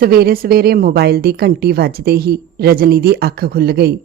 ਸਵੇਰੇ ਸਵੇਰੇ ਮੋਬਾਈਲ ਦੀ ਘੰਟੀ ਵੱਜਦੇ ਹੀ ਰਜਨੀ ਦੀ ਅੱਖ ਖੁੱਲ ਗਈ।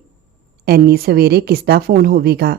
ਐਨੀ ਸਵੇਰੇ ਕਿਸ ਦਾ ਫੋਨ ਹੋਵੇਗਾ?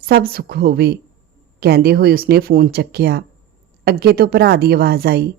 ਸਭ ਸੁੱਖ ਹੋਵੇ। ਕਹਿੰਦੇ ਹੋਏ ਉਸਨੇ ਫੋਨ ਚੱਕਿਆ। ਅੱਗੇ ਤੋਂ ਭਰਾ ਦੀ ਆਵਾਜ਼ ਆਈ।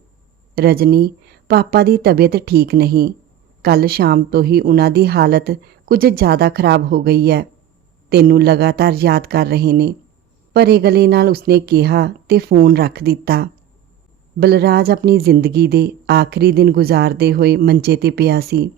ਰਜਨੀ, ਪਾਪਾ ਦੀ ਤਬੀਅਤ ਠੀਕ ਨਹੀਂ। ਕੱਲ ਸ਼ਾਮ ਤੋਂ ਹੀ ਉਹਨਾਂ ਦੀ ਹਾਲਤ ਕੁਝ ਜ਼ਿਆਦਾ ਖਰਾਬ ਹੋ ਗਈ ਹੈ। ਤੈਨੂੰ ਲਗਾਤਾਰ ਯਾਦ ਕਰ ਰਹੇ ਨੇ। ਭਰੇ ਗਲੇ ਨਾਲ ਉਸਨੇ ਕਿਹਾ ਤੇ ਫੋਨ ਰੱਖ ਦਿੱਤਾ। ਬਲਰਾਜ ਆਪਣੀ ਜ਼ਿੰਦਗੀ ਦੇ ਆਖਰੀ ਦਿਨ ਗੁਜ਼ਾਰਦੇ ਹੋਏ ਮੰਜੇ ਤੇ ਪਿਆ ਸੀ।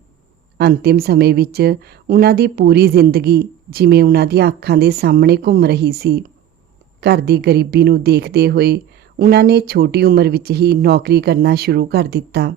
ਅੰਤਿਮ ਸਮੇਂ ਵਿੱਚ ਉਹਨਾਂ ਦੀ ਪੂਰੀ ਜ਼ਿੰਦਗੀ ਜਿਵੇਂ ਉਹਨਾਂ ਦੀਆਂ ਅੱਖਾਂ ਦੇ ਸਾਹਮਣੇ ਘੁੰਮ ਰਹੀ ਸੀ। ਘਰ ਦੀ ਗਰੀਬੀ ਨੂੰ ਦੇਖਦੇ ਹੋਏ ਉਹਨਾਂ ਨੇ ਛੋਟੀ ਉਮਰ ਵਿੱਚ ਹੀ ਨੌਕਰੀ ਕਰਨਾ ਸ਼ੁਰੂ ਕਰ ਦਿੱਤਾ।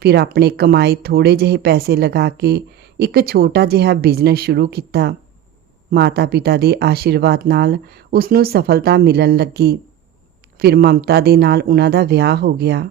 ਫਿਰ ਆਪਣੇ ਕਮਾਏ ਥੋੜੇ ਜਿਹੇ ਪੈਸੇ ਲਗਾ ਕੇ ਇੱਕ ਛੋਟਾ ਜਿਹਾ ਬਿਜ਼ਨਸ ਸ਼ੁਰੂ ਕੀਤਾ। ਮਾਤਾ-ਪਿਤਾ ਦੇ ਆਸ਼ੀਰਵਾਦ ਨਾਲ ਉਸ ਨੂੰ ਸਫਲਤਾ ਮਿਲਣ ਲੱਗੀ। ਫਿਰ ਮਮਤਾ ਦੇ ਨਾਲ ਉਹਨਾਂ ਦਾ ਵਿਆਹ ਹੋ ਗਿਆ।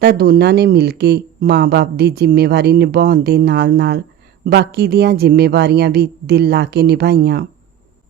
ਤਾਂ ਦੋਨਾਂ ਨੇ ਮਿਲ ਕੇ ਮਾਂ-ਬਾਪ ਦੀ ਜ਼ਿੰਮੇਵਾਰੀ ਨਿਭਾਉਣ ਦੇ ਨਾਲ-ਨਾਲ ਬਾਕੀ ਦੀਆਂ ਜ਼ਿੰਮੇਵਾਰੀਆਂ ਵੀ ਦਿਲ ਲਾ ਕੇ ਨਿਭਾਈਆਂ।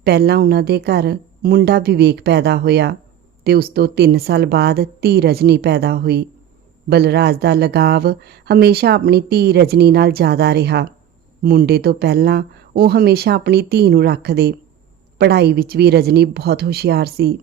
ਪਹਿਲਾਂ ਉਹਨਾਂ ਦੇ ਘਰ ਮੁੰਡਾ ਵਿਵੇਕ ਪੈਦਾ ਹੋਇਆ ਤੇ ਉਸ ਤੋਂ 3 ਸਾਲ ਬਾਅਦ ਧੀ ਰਜਨੀ ਪੈਦਾ ਹੋਈ। ਬਲਰਾਜ ਦਾ ਲਗਾਵ ਹਮੇਸ਼ਾ ਆਪਣੀ ਧੀ ਰਜਨੀ ਨਾਲ ਜ਼ਿਆਦਾ ਰਿਹਾ। ਮੁੰਡੇ ਤੋਂ ਪਹਿਲਾਂ ਉਹ ਹਮੇਸ਼ਾ ਆਪਣੀ ਧੀ ਨੂੰ ਰੱਖਦੇ। ਪੜ੍ਹਾਈ ਵਿੱਚ ਵੀ ਰਜਨੀ ਬਹੁਤ ਹੁਸ਼ਿਆਰ ਸੀ।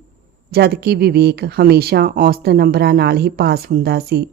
ਜਦਕਿ ਵਿਵੇਕ ਹਮੇਸ਼ਾ ਔਸਤ ਨੰਬਰਾਂ ਨਾਲ ਹੀ ਪਾਸ ਹੁੰਦਾ ਸੀ।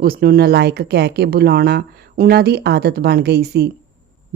ਉਸ ਨੂੰ ਨਲਾਇਕ ਕਹਿ ਕੇ ਬੁਲਾਉਣਾ ਉਹਨਾਂ ਦੀ ਆਦਤ ਬਣ ਗਈ ਸੀ।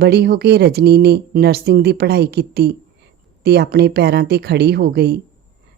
ਬੜੀ ਹੋ ਕੇ ਰਜਨੀ ਨੇ ਨਰਸਿੰਗ ਦੀ ਪੜ੍ਹਾਈ ਕੀਤੀ ਤੇ ਆਪਣੇ ਪੈਰਾਂ ਤੇ ਖੜੀ ਹੋ ਗਈ।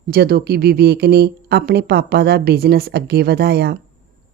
ਜਦੋਂ ਕਿ ਵਿਵੇਕ ਨੇ ਆਪਣੇ ਪਾਪਾ ਦਾ ਬਿਜ਼ਨਸ ਅੱਗੇ ਵਧਾਇਆ।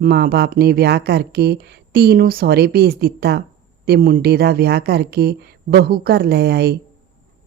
ਮਾਂ-ਬਾਪ ਨੇ ਵਿਆਹ ਕਰਕੇ ਧੀ ਨੂੰ ਸਹੁਰੇ ਭੇਜ ਦਿੱਤਾ ਤੇ ਮੁੰਡੇ ਦਾ ਵਿਆਹ ਕਰਕੇ ਬਹੂ ਘਰ ਲੈ ਆਏ।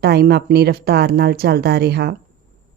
ਟਾਈਮ ਆਪਣੀ ਰਫ਼ਤਾਰ ਨਾਲ ਚੱਲਦਾ ਰਿਹਾ।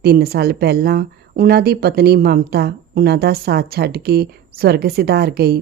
3 ਸਾਲ ਪਹਿਲਾਂ ਉਹਨਾਂ ਦੀ ਪਤਨੀ ਮਮਤਾ ਉਹਨਾਂ ਦਾ ਸਾਥ ਛੱਡ ਕੇ ਸਵਰਗ ਸਿਧਾਰ ਗਈ।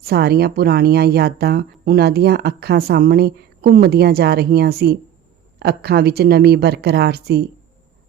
ਸਾਰੀਆਂ ਪੁਰਾਣੀਆਂ ਯਾਦਾਂ ਉਹਨਾਂ ਦੀਆਂ ਅੱਖਾਂ ਸਾਹਮਣੇ ਘੁੰਮਦੀਆਂ ਜਾ ਰਹੀਆਂ ਸੀ। ਅੱਖਾਂ ਵਿੱਚ ਨਮੀ ਬਰਕਰਾਰ ਸੀ।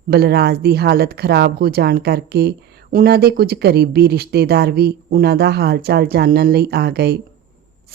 ਬਲਰਾਜ ਦੀ ਹਾਲਤ ਖਰਾਬ ਹੋ ਜਾਣ ਕਰਕੇ ਉਹਨਾਂ ਦੇ ਕੁਝ ਕਰੀਬੀ ਰਿਸ਼ਤੇਦਾਰ ਵੀ ਉਹਨਾਂ ਦਾ ਹਾਲ-ਚਾਲ ਜਾਣਨ ਲਈ ਆ ਗਏ।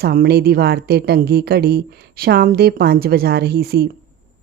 ਸਾਹਮਣੇ ਦੀਵਾਰ ਤੇ ਟੰਗੀ ਘੜੀ ਸ਼ਾਮ ਦੇ 5 ਵਜਾ ਰਹੀ ਸੀ।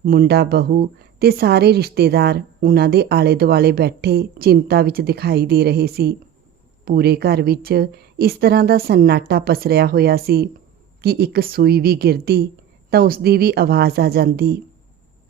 ਮੁੰਡਾ ਬਹੂ ਤੇ ਸਾਰੇ ਰਿਸ਼ਤੇਦਾਰ ਉਹਨਾਂ ਦੇ ਆਲੇ-ਦੁਆਲੇ ਬੈਠੇ ਚਿੰਤਾ ਵਿੱਚ ਦਿਖਾਈ ਦੇ ਰਹੇ ਸੀ। ਪੂਰੇ ਘਰ ਵਿੱਚ ਇਸ ਤਰ੍ਹਾਂ ਦਾ ਸੰਨਾਟਾ ਪਸਰਿਆ ਹੋਇਆ ਸੀ ਕਿ ਇੱਕ ਸੂਈ ਵੀ ਗਿਰਦੀ ਤਾਂ ਉਸ ਦੀ ਵੀ ਆਵਾਜ਼ ਆ ਜਾਂਦੀ।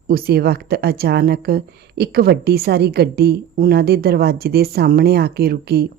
ਉਸੇ ਵਕਤ ਅਚਾਨਕ ਇੱਕ ਵੱਡੀ ਸਾਰੀ ਗੱਡੀ ਉਹਨਾਂ ਦੇ ਦਰਵਾਜ਼ੇ ਦੇ ਸਾਹਮਣੇ ਆ ਕੇ ਰੁਕੀ।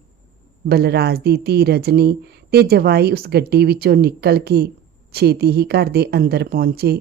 ਬਲਰਾਜ ਦੀ ਧੀ ਰਜਨੀ ਤੇ ਜਵਾਈ ਉਸ ਗੱਡੀ ਵਿੱਚੋਂ ਨਿਕਲ ਕੇ ਛੇਤੀ ਹੀ ਘਰ ਦੇ ਅੰਦਰ ਪਹੁੰਚੇ।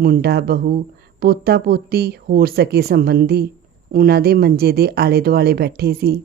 ਮੁੰਡਾ, ਬਹੂ ਪੋਤਾ ਪੋਤੀ ਹੋਰ ਸਕੇ ਸੰਬੰਧੀ ਉਹਨਾਂ ਦੇ ਮੰਜੇ ਦੇ ਆਲੇ ਦੁਆਲੇ ਬੈਠੇ ਸੀ।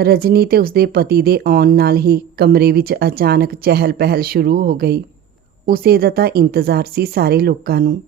ਰਜਨੀ ਤੇ ਉਸਦੇ ਪਤੀ ਦੇ ਆਉਣ ਨਾਲ ਹੀ ਕਮਰੇ ਵਿੱਚ ਅਚਾਨਕ ਚਹਿਲ ਪਹਿਲ ਸ਼ੁਰੂ ਹੋ ਗਈ। ਉਸੇ ਦਾ ਤਾਂ ਇੰਤਜ਼ਾਰ ਸੀ ਸਾਰੇ ਲੋਕਾਂ ਨੂੰ।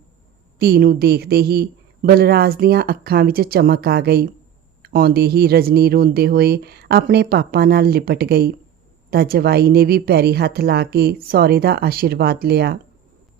ਧੀ ਨੂੰ ਦੇਖਦੇ ਹੀ ਬਲਰਾਜ ਦੀਆਂ ਅੱਖਾਂ ਵਿੱਚ ਚਮਕ ਆ ਗਈ। ਆਉਂਦੇ ਹੀ ਰਜਨੀ ਰੋਂਦੇ ਹੋਏ ਆਪਣੇ ਪਾਪਾ ਨਾਲ ਲਿਪਟ ਗਈ। ਤਾਂ ਜਵਾਈ ਨੇ ਵੀ ਪੈਰੀ ਹੱਥ ਲਾ ਕੇ ਸਹੁਰੇ ਦਾ ਆਸ਼ੀਰਵਾਦ ਲਿਆ।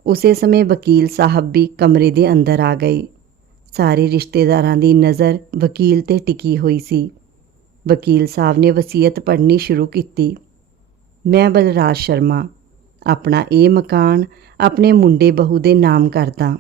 ਉਸੇ ਸਮੇਂ ਵਕੀਲ ਸਾਹਿਬ ਵੀ ਕਮਰੇ ਦੇ ਅੰਦਰ ਆ ਗਏ। ਸਾਰੇ ਰਿਸ਼ਤੇਦਾਰਾਂ ਦੀ ਨਜ਼ਰ ਵਕੀਲ ਤੇ ਟਿਕੀ ਹੋਈ ਸੀ। ਵਕੀਲ ਸਾਹਿਬ ਨੇ ਵਸੀਅਤ ਪੜ੍ਹਨੀ ਸ਼ੁਰੂ ਕੀਤੀ। ਮੈਂ ਬਲਰਾਜ ਸ਼ਰਮਾ, ਆਪਣਾ ਇਹ ਮਕਾਨ ਆਪਣੇ ਮੁੰਡੇ ਬਹੂ ਦੇ ਨਾਮ ਕਰਦਾ।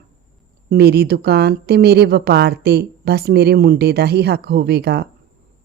ਮੇਰੀ ਦੁਕਾਨ ਤੇ ਮੇਰੇ ਵਪਾਰ ਤੇ ਬਸ ਮੇਰੇ ਮੁੰਡੇ ਦਾ ਹੀ ਹੱਕ ਹੋਵੇਗਾ।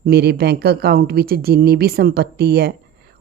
ਮੇਰੇ ਬੈਂਕ ਅਕਾਊਂਟ ਵਿੱਚ ਜਿੰਨੀ ਵੀ ਸੰਪਤੀ ਹੈ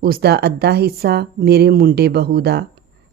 ਉਸ ਦਾ ਅੱਧਾ ਹਿੱਸਾ ਮੇਰੇ ਮੁੰਡੇ ਬਹੂ ਦਾ।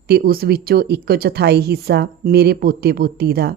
ਤੇ ਉਸ ਵਿੱਚੋਂ ਇੱਕ ਚੌਥਾਈ ਹਿੱਸਾ ਮੇਰੇ ਪੋਤੇ ਪੋਤੀ ਦਾ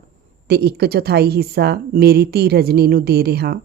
ਤੇ ਇੱਕ ਚੌਥਾਈ ਹਿੱਸਾ ਮੇਰੀ ਧੀ ਰਜਨੀ ਨੂੰ ਦੇ ਰਿਹਾ।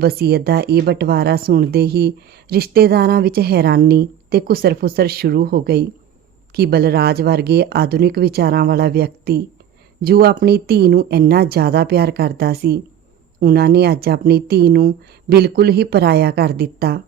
ਵਸੀਅਤ ਦਾ ਇਹ ਬਟਵਾਰਾ ਸੁਣਦੇ ਹੀ ਰਿਸ਼ਤੇਦਾਰਾਂ ਵਿੱਚ ਹੈਰਾਨੀ ਤੇ ਕੁਸਰ-ਫੁਸਰ ਸ਼ੁਰੂ ਹੋ ਗਈ ਕਿ ਬਲਰਾਜ ਵਰਗੇ ਆਧੁਨਿਕ ਵਿਚਾਰਾਂ ਵਾਲਾ ਵਿਅਕਤੀ ਜੋ ਆਪਣੀ ਧੀ ਨੂੰ ਇੰਨਾ ਜ਼ਿਆਦਾ ਪਿਆਰ ਕਰਦਾ ਸੀ, ਉਹਨਾਂ ਨੇ ਅੱਜ ਆਪਣੀ ਧੀ ਨੂੰ ਬਿਲਕੁਲ ਹੀ ਪਰਾਇਆ ਕਰ ਦਿੱਤਾ।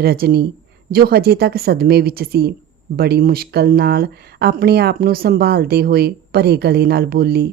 ਰਜਨੀ, ਜੋ ਹਜੇ ਤੱਕ ਸਦਮੇ ਵਿੱਚ ਸੀ ਬੜੀ ਮੁਸ਼ਕਲ ਨਾਲ ਆਪਣੇ ਆਪ ਨੂੰ ਸੰਭਾਲਦੇ ਹੋਏ ਭਰੇ ਗਲੇ ਨਾਲ ਬੋਲੀ,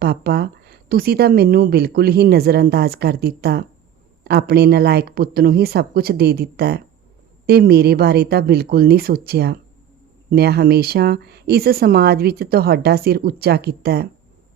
ਪਾਪਾ, ਤੁਸੀਂ ਤਾਂ ਮੈਨੂੰ ਬਿਲਕੁਲ ਹੀ ਨਜ਼ਰਅੰਦਾਜ਼ ਕਰ ਦਿੱਤਾ। ਆਪਣੇ ਨਲਾਇਕ ਪੁੱਤ ਨੂੰ ਹੀ ਸਭ ਕੁਝ ਦੇ ਦਿੱਤਾ ਹੈ ਤੇ ਮੇਰੇ ਬਾਰੇ ਤਾਂ ਬਿਲਕੁਲ ਨਹੀਂ ਸੋਚਿਆ। ਮੈਂ ਹਮੇਸ਼ਾ ਇਸ ਸਮਾਜ ਵਿੱਚ ਤੁਹਾਡਾ ਸਿਰ ਉੱਚਾ ਕੀਤਾ ਹੈ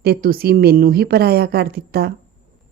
ਤੇ ਤੁਸੀਂ ਮੈਨੂੰ ਹੀ ਪਰਾਇਆ ਕਰ ਦਿੱਤਾ।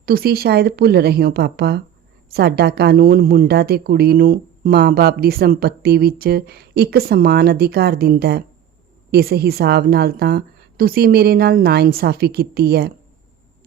ਤੁਸੀਂ ਸ਼ਾਇਦ ਭੁੱਲ ਰਹੇ ਹੋ, ਪਾਪਾ। ਸਾਡਾ ਕਾਨੂੰਨ ਮੁੰਡਾ ਤੇ ਕੁੜੀ ਨੂੰ ਮਾਂ-ਬਾਪ ਦੀ ਸੰਪਤੀ ਵਿੱਚ ਇੱਕ ਸਮਾਨ ਅਧਿਕਾਰ ਦਿੰਦਾ ਹੈ। ਇਸ ਹਿਸਾਬ ਨਾਲ ਤਾਂ ਤੁਸੀਂ ਮੇਰੇ ਨਾਲ ਨਾ ਇਨਸਾਫ਼ੀ ਕੀਤੀ ਹੈ।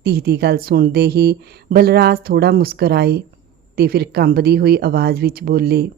ਧੀ ਦੀ ਗੱਲ ਸੁਣਦੇ ਹੀ ਬਲਰਾਜ ਥੋੜਾ ਮੁਸਕਰਾਏ ਤੇ ਫਿਰ ਕੰਬਦੀ ਹੋਈ ਆਵਾਜ਼ ਵਿੱਚ ਬੋਲੇ,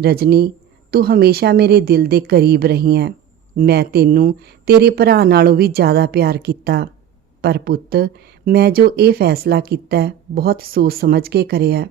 ਰਜਨੀ, ਤੂੰ ਹਮੇਸ਼ਾ ਮੇਰੇ ਦਿਲ ਦੇ ਕਰੀਬ ਰਹੀ ਹੈ। ਮੈਂ ਤੈਨੂੰ ਤੇਰੇ ਭਰਾ ਨਾਲੋਂ ਵੀ ਜ਼ਿਆਦਾ ਪਿਆਰ ਕੀਤਾ। ਪਰ ਪੁੱਤ, ਮੈਂ ਜੋ ਇਹ ਫੈਸਲਾ ਕੀਤਾ ਬਹੁਤ ਸੋਚ ਸਮਝ ਕੇ ਕਰਿਆ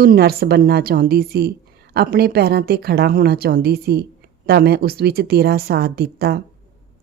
ਤੂੰ ਨਰਸ ਬੰਨਣਾ ਚਾਹੁੰਦੀ ਸੀ, ਆਪਣੇ ਪੈਰਾਂ ਤੇ ਖੜਾ ਹੋਣਾ ਚਾਹੁੰਦੀ ਸੀ, ਤਾਂ ਮੈਂ ਉਸ ਵਿੱਚ ਤੇਰਾ ਸਾਥ ਦਿੱਤਾ।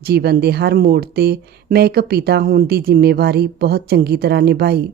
ਜੀਵਨ ਦੇ ਹਰ ਮੋੜ ਤੇ ਮੈਂ ਇੱਕ ਪਿਤਾ ਹੋਣ ਦੀ ਜ਼ਿੰਮੇਵਾਰੀ ਬਹੁਤ ਚੰਗੀ ਤਰ੍ਹਾਂ ਨਿਭਾਈ।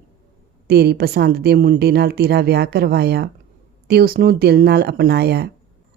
ਤੇਰੀ ਪਸੰਦ ਦੇ ਮੁੰਡੇ ਨਾਲ ਤੇਰਾ ਵਿਆਹ ਕਰਵਾਇਆ ਤੇ ਉਸ ਨੂੰ ਦਿਲ ਨਾਲ ਅਪਣਾਇਆ।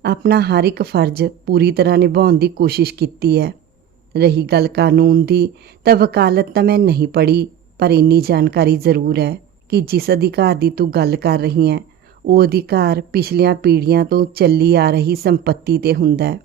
ਆਪਣਾ ਹਰ ਇੱਕ ਫਰਜ਼ ਪੂਰੀ ਤਰ੍ਹਾਂ ਨਿਭਾਉਣ ਦੀ ਕੋਸ਼ਿਸ਼ ਕੀਤੀ ਹੈ ਰਹੀ ਗੱਲ ਕਾਨੂੰਨ ਦੀ, ਤਾਂ ਵਕਾਲਤ ਤਾਂ ਮੈਂ ਨਹੀਂ ਪੜ੍ਹੀ, ਪਰ ਇੰਨੀ ਜਾਣਕਾਰੀ ਜ਼ਰੂਰ ਹੈ ਕਿ ਜਿਸ ਅਧਿਕਾਰ ਦੀ ਤੂੰ ਗੱਲ ਕਰ ਰਹੀ ਹੈ ਉਹ ਅਧਿਕਾਰ ਪਿਛਲੀਆਂ ਪੀੜ੍ਹੀਆਂ ਤੋਂ ਚੱਲੀ ਆ ਰਹੀ ਸੰਪਤੀ ਤੇ ਹੁੰਦਾ ਹੈ।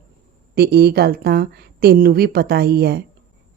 ਤੇ ਇਹ ਗੱਲ ਤਾਂ ਤੈਨੂੰ ਵੀ ਪਤਾ ਹੀ ਹੈ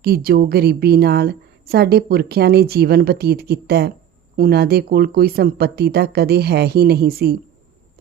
ਕਿ ਜੋ ਗਰੀਬੀ ਨਾਲ ਸਾਡੇ ਪੁਰਖਿਆਂ ਨੇ ਜੀਵਨ ਬਤੀਤ ਕੀਤਾ ਹੈ, ਉਹਨਾਂ ਦੇ ਕੋਲ ਕੋਈ ਸੰਪਤੀ ਤਾਂ ਕਦੇ ਹੈ ਹੀ ਨਹੀਂ ਸੀ।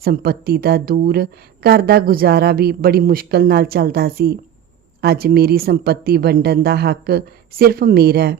ਸੰਪਤੀ ਤਾਂ ਦੂਰ ਘਰ ਦਾ ਗੁਜ਼ਾਰਾ ਵੀ ਬੜੀ ਮੁਸ਼ਕਲ ਨਾਲ ਚੱਲਦਾ ਸੀ। ਅੱਜ ਮੇਰੀ ਸੰਪਤੀ ਵੰਡਣ ਦਾ ਹੱਕ ਸਿਰਫ ਮੇਰਾ ਹੈ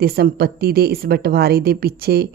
ਤੇ ਸੰਪਤੀ ਦੇ ਇਸ ਬਟਵਾਰੇ ਦੇ ਪਿੱਛੇ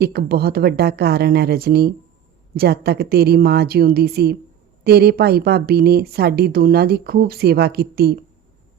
ਇੱਕ ਬਹੁਤ ਵੱਡਾ ਕਾਰਨ ਹੈ ਰਜਨੀ। ਜਦ ਤੱਕ ਤੇਰੀ ਮਾਂ ਜਿਉਂਦੀ ਸੀ, ਤੇਰੇ ਭਾਈ ਭਾਬੀ ਨੇ ਸਾਡੀ ਦੋਨਾਂ ਦੀ ਖੂਬ ਸੇਵਾ ਕੀਤੀ।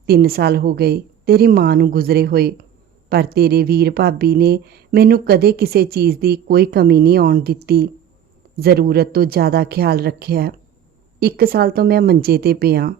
3 ਸਾਲ ਹੋ ਗਏ ਤੇਰੀ ਮਾਂ ਨੂੰ ਗੁਜ਼ਰੇ ਹੋਏ, ਪਰ ਤੇਰੇ ਵੀਰ ਭਾਬੀ ਨੇ ਮੈਨੂੰ ਕਦੇ ਕਿਸੇ ਚੀਜ਼ ਦੀ ਕੋਈ ਕਮੀ ਨਹੀਂ ਆਉਣ ਦਿੱਤੀ। ਜ਼ਰੂਰਤ ਤੋਂ ਜ਼ਿਆਦਾ ਖਿਆਲ ਰੱਖਿਆ। ਇੱਕ ਸਾਲ ਤੋਂ ਮੈਂ ਮੰਜੇ ਤੇ ਪਿਆ।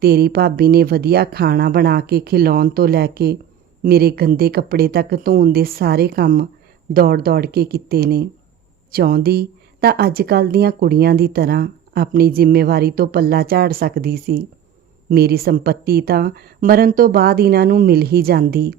ਤੇਰੀ ਭਾਬੀ ਨੇ ਵਧੀਆ ਖਾਣਾ ਬਣਾ ਕੇ ਖਿਲਾਉਣ ਤੋਂ ਲੈ ਕੇ ਮੇਰੇ ਗੰਦੇ ਕੱਪੜੇ ਤੱਕ ਧੋਣ ਦੇ ਸਾਰੇ ਕੰਮ ਦੌੜ-ਦੌੜ ਕੇ ਕੀਤੇ ਨੇ। ਚਾਹੁੰਦੀ ਤਾਂ ਅੱਜ ਕੱਲ ਦੀਆਂ ਕੁੜੀਆਂ ਦੀ ਤਰ੍ਹਾਂ ਆਪਣੀ ਜ਼ਿੰਮੇਵਾਰੀ ਤੋਂ ਪੱਲਾ ਝਾੜ ਸਕਦੀ ਸੀ। ਮੇਰੀ ਸੰਪਤੀ ਤਾਂ ਮਰਨ ਤੋਂ ਬਾਅਦ ਇਹਨਾਂ ਨੂੰ ਮਿਲ ਹੀ ਜਾਂਦੀ,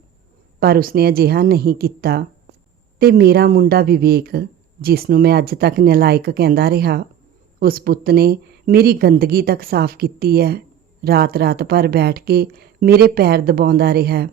ਪਰ ਉਸਨੇ ਅਜਿਹਾ ਨਹੀਂ ਕੀਤਾ। ਤੇ ਮੇਰਾ ਮੁੰਡਾ ਵਿਵੇਕ, ਜਿਸ ਨੂੰ ਮੈਂ ਅੱਜ ਤੱਕ ਨਲਾਇਕ ਕਹਿੰਦਾ ਰਿਹਾ, ਉਸ ਪੁੱਤ ਨੇ ਮੇਰੀ ਗੰਦਗੀ ਤੱਕ ਸਾਫ਼ ਕੀਤੀ ਹੈ। ਰਾਤ-ਰਾਤ ਭਰ ਬੈਠ ਕੇ ਮੇਰੇ ਪੈਰ ਦਬਾਉਂਦਾ ਰਿਹਾ।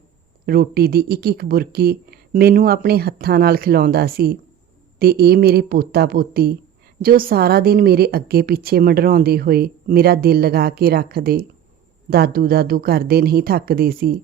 ਰੋਟੀ ਦੀ ਇੱਕ ਇੱਕ ਬੁਰਕੀ ਮੈਨੂੰ ਆਪਣੇ ਹੱਥਾਂ ਨਾਲ ਖਿਲਾਉਂਦਾ ਸੀ। ਤੇ ਇਹ ਮੇਰੇ ਪੋਤਾ ਪੋਤੀ, ਜੋ ਸਾਰਾ ਦਿਨ ਮੇਰੇ ਅੱਗੇ ਪਿੱਛੇ ਮਡਰਾਉਂਦੇ ਹੋਏ ਮੇਰਾ ਦਿਲ ਲਗਾ ਕੇ ਰੱਖਦੇ। ਦਾਦੂ ਦਾਦੂ ਕਰਦੇ ਨਹੀਂ ਥੱਕਦੇ ਸੀ।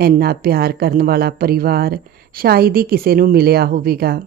ਇੰਨਾ ਪਿਆਰ ਕਰਨ ਵਾਲਾ ਪਰਿਵਾਰ ਸ਼ਾਇਦ ਹੀ ਕਿਸੇ ਨੂੰ ਮਿਲਿਆ ਹੋਵੇਗਾ।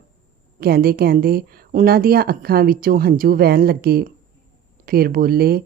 ਕਹਿੰਦੇ ਕਹਿੰਦੇ ਉਹਨਾਂ ਦੀਆਂ ਅੱਖਾਂ ਵਿੱਚੋਂ ਹੰਝੂ ਵਹਿਣ ਲੱਗੇ। ਫਿਰ ਬੋਲੇ,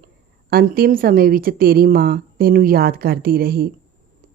ਅੰਤਿਮ ਸਮੇਂ ਵਿੱਚ ਤੇਰੀ ਮਾਂ ਤੈਨੂੰ ਯਾਦ ਕਰਦੀ ਰਹੀ।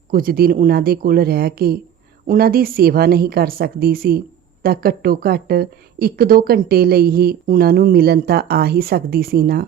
ਕੁਝ ਦਿਨ ਉਹਨਾਂ ਦੇ ਕੋਲ ਰਹਿ ਕੇ ਉਹਨਾਂ ਦੀ ਸੇਵਾ ਨਹੀਂ ਕਰ ਸਕਦੀ ਸੀ। ਤਾਂ ਘੱਟੋ ਘੱਟ 1-2 ਘੰਟੇ ਲਈ ਹੀ ਉਹਨਾਂ ਨੂੰ ਮਿਲਣ ਤਾਂ ਆ ਹੀ ਸਕਦੀ ਸੀ ਨਾ।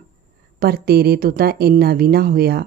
ਪਰ ਤੇਰੇ ਤੋਂ ਤਾਂ ਇੰਨਾ ਵੀ ਨਾ ਹੋਇਆ।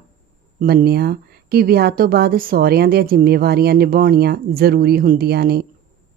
ਮੰਨਿਆ ਕਿ ਵਿਆਹ ਤੋਂ ਬਾਅਦ ਸਹੁਰਿਆਂ ਦੀਆਂ ਜ਼ਿੰਮੇਵਾਰੀਆਂ ਨਿਭਾਉਣੀਆਂ ਜ਼ਰੂਰੀ ਹੁੰਦੀਆਂ ਨੇ।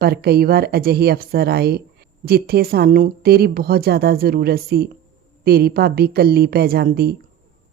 ਪਰ ਕਈ ਵਾਰ ਅਜਿਹੇ ਅਫਸਰ ਆਏ ਜਿੱਥੇ ਸਾਨੂੰ ਤੇਰੀ ਬਹੁਤ ਜ਼ਿਆਦਾ ਜ਼ਰੂਰਤ ਸੀ। ਤੇਰੀ ਭਾਬੀ ਕੱਲੀ ਪੈ ਜਾਂਦੀ।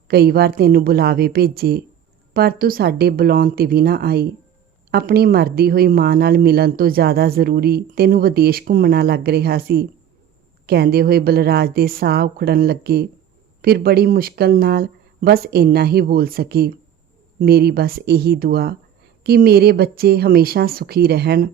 ਕਈ ਵਾਰ ਤੈਨੂੰ ਬੁਲਾਵੇ ਭੇਜੇ। ਪਰ ਤੂੰ ਸਾਡੇ ਬੁਲਾਉਣ ਤੇ ਵੀ ਨਾ ਆਈ। ਆਪਣੀ ਮਰਦੀ ਹੋਈ ਮਾਂ ਨਾਲ ਮਿਲਣ ਤੋਂ ਜ਼ਿਆਦਾ ਜ਼ਰੂਰੀ ਤੈਨੂੰ ਵਿਦੇਸ਼ ਘੁੰਮਣਾ ਲੱਗ ਰਿਹਾ ਸੀ। ਕਹਿੰਦੇ ਹੋਏ ਬਲਰਾਜ ਦੇ ਸਾਹ ਉਖੜਨ ਲੱਗੇ। ਫਿਰ ਬੜੀ ਮੁਸ਼ਕਲ ਨਾਲ ਬਸ ਇੰਨਾ ਹੀ ਬੋਲ ਸਕੀ। ਮੇਰੀ ਬਸ ਇਹੀ ਦੁਆ ਕਿ ਮੇਰੇ ਬੱਚੇ ਹਮੇਸ਼ਾ ਸੁਖੀ ਰਹਿਣ।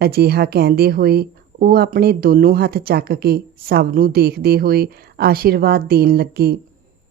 ਅਜਿਹਾ ਕਹਿੰਦੇ ਹੋਏ ਉਹ ਆਪਣੇ ਦੋਨੋਂ ਹੱਥ ਚੱਕ ਕੇ ਸਭ ਨੂੰ ਦੇਖਦੇ ਹੋਏ ਆਸ਼ੀਰਵਾਦ ਦੇਣ ਲੱਗੇ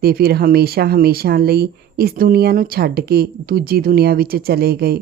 ਤੇ ਫਿਰ ਹਮੇਸ਼ਾ ਹਮੇਸ਼ਾ ਲਈ ਇਸ ਦੁਨੀਆ ਨੂੰ ਛੱਡ ਕੇ ਦੂਜੀ ਦੁਨੀਆ ਵਿੱਚ ਚਲੇ ਗਏ।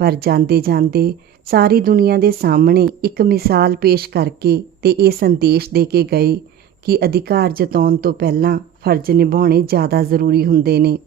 ਪਰ ਜਾਂਦੇ ਜਾਂਦੇ ਸਾਰੀ ਦੁਨੀਆ ਦੇ ਸਾਹਮਣੇ ਇੱਕ ਮਿਸਾਲ ਪੇਸ਼ ਕਰਕੇ ਤੇ ਇਹ ਸੰਦੇਸ਼ ਦੇ ਕੇ ਗਏ ਕਿ ਅਧਿਕਾਰ ਜਤਾਉਣ ਤੋਂ ਪਹਿਲਾਂ ਫਰਜ਼ ਨਿਭਾਉਣੇ ਜ਼ਿਆਦਾ ਜ਼ਰੂਰੀ ਹੁੰਦੇ ਨੇ।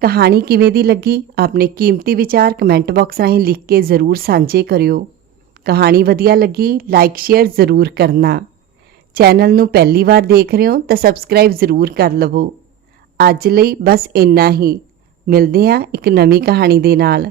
ਕਹਾਣੀ ਕਿਵੇਂ ਦੀ ਲੱਗੀ? ਆਪਣੇ ਕੀਮਤੀ ਵਿਚਾਰ ਕਮੈਂਟ ਬਾਕਸ ਰਾਹੀਂ ਲਿਖ ਕੇ ਜ਼ਰੂਰ ਸਾਂਝੇ ਕਰਿਓ। ਕਹਾਣੀ ਵਧੀਆ ਲੱਗੀ, ਲਾਈਕ, ਸ਼ੇਅਰ ਜ਼ਰੂਰ ਕਰਨਾ। ਚੈਨਲ ਨੂੰ ਪਹਿਲੀ ਵਾਰ ਦੇਖ ਰਹੇ ਹੋ ਤਾਂ ਸਬਸਕ੍ਰਾਈਬ ਜ਼ਰੂਰ ਕਰ ਲਵੋ। ਅੱਜ ਲਈ ਬਸ ਇੰਨਾ ਹੀ। ਮਿਲਦੇ ਹਾਂ ਇੱਕ ਨਵੀਂ ਕਹਾਣੀ ਦੇ ਨਾਲ।